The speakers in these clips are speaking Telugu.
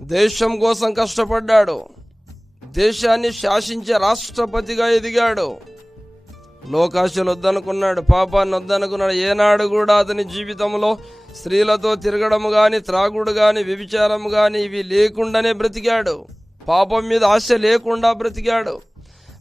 దేశం కోసం కష్టపడ్డాడు. దేశాన్ని శాసించే రాష్ట్రపతిగా ఎదిగాడు. లోకాశలు వద్దనుకున్నాడు పాపాన్ని వద్దనుకున్నాడు ఏనాడు కూడా అతని జీవితంలో స్త్రీలతో తిరగడం కానీ త్రాగుడు కానీ వ్యభిచారం కానీ ఇవి లేకుండానే బ్రతికాడు. పాపం మీద ఆశ లేకుండా బ్రతికాడు.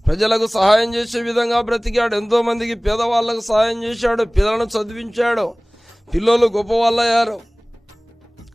ప్రజలకు సహాయం చేసే విధంగా బ్రతికాడు. ఎంతోమందికి పేదవాళ్ళకు సహాయం చేశాడు. పిల్లలను చదివించాడు. పిల్లలు గొప్పవాళ్ళయ్యారు.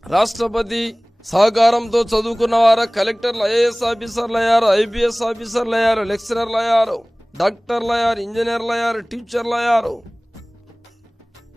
రాష్ట్రపతి సహకారంతో చదువుకున్న వారు కలెక్టర్లు ఐఏఎస్ ఆఫీసర్లు అయ్యారు ఐపీఎస్ ఆఫీసర్లు అయ్యారు లెక్చరర్లు అయ్యారు డాక్టర్లు అయ్యారు ఇంజనీర్లు అయ్యారు టీచర్లు అయ్యారు.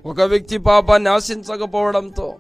ఒక వ్యక్తి పాపాన్ని ఆశించకపోవడంతో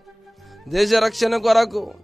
దేశ రక్షణ కొరకు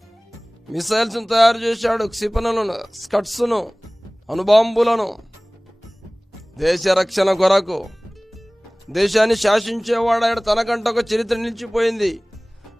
మిసైల్స్ను తయారు చేశాడు క్షిపణులను స్కట్స్ను అనుబాంబులను. దేశ రక్షణ కొరకు దేశాన్ని శాసించేవాడాడు. తనకంట ఒక చరిత్ర నిలిచిపోయింది.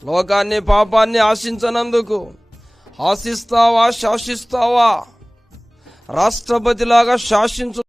లోకాన్ని పాపాన్ని ఆశించనందుకు. ఆశిస్తావా శాసిస్తావా? రాష్ట్రపతిలాగా శాసించు